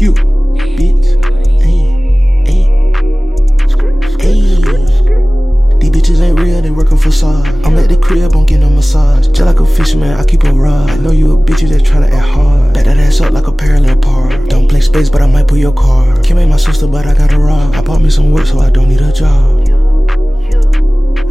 You, bitch. These bitches ain't real, they working facade. I'm at the crib, I'm getting a massage. Just like a fisherman, I keep a rod. I know you a bitch, you just tryna act hard. Back that ass up like a parallel park. Don't play space, but I might pull your car. Kim ain't my sister, but I got a rob. I bought me some work, so I don't need a job.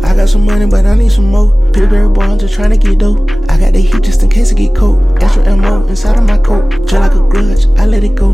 I got some money, but I need some more. Pittsburgh boy, I'm just trying to get dough. I got the heat just in case I get cold. Extra ammo inside of my coat. Just like a grudge, I let it go.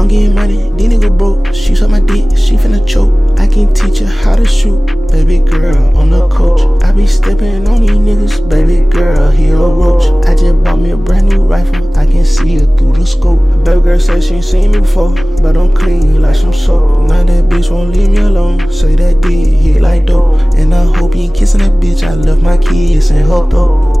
I'm getting money, these nigga broke. She suck my dick, she finna choke. I can teach her how to shoot. Baby girl, on the coach. I be stepping on these niggas. Baby girl, he a roach. I just bought me a brand new rifle. I can see her through the scope. Baby girl said she ain't seen me before, but I'm clean like some soap. Now that bitch won't leave me alone. Say that dick hit like dope. And I hope you ain't kissing that bitch. I love my kids and her throat.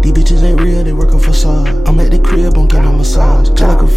These bitches ain't real, they work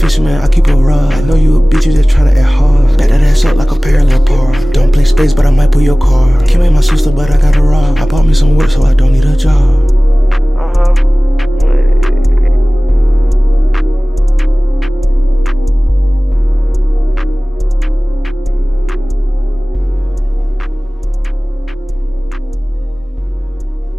fisherman, I keep a rod. I know you a bitch, you just tryna act hard. Back that ass up like a parallel park. Don't play space, but I might pull your car. Kim ain't my sister, but I got a rob. I bought me some work, so I